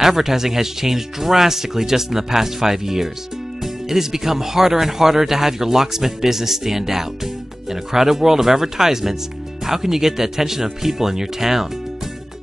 Advertising has changed drastically just in the past five years. It has become harder and harder to have your locksmith business stand out. In a crowded world of advertisements, how can you get the attention of people in your town?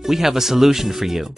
We have a solution for you.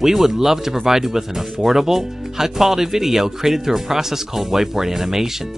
We would love to provide you with an affordable, high quality video created through a process called whiteboard animation.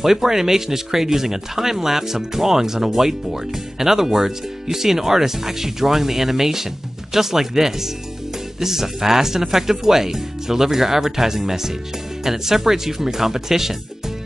Whiteboard animation is created using a time lapse of drawings on a whiteboard. In other words, you see an artist actually drawing the animation, just like this. This is a fast and effective way to deliver your advertising message, and it separates you from your competition.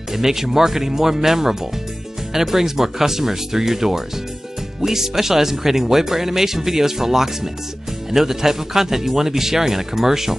It makes your marketing more memorable, and it brings more customers through your doors. We specialize in creating whiteboard animation videos for locksmiths and know the type of content you want to be sharing in a commercial.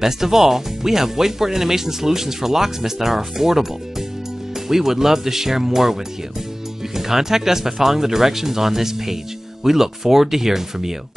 Best of all, we have whiteboard animation solutions for locksmiths that are affordable. We would love to share more with you. You can contact us by following the directions on this page. We look forward to hearing from you.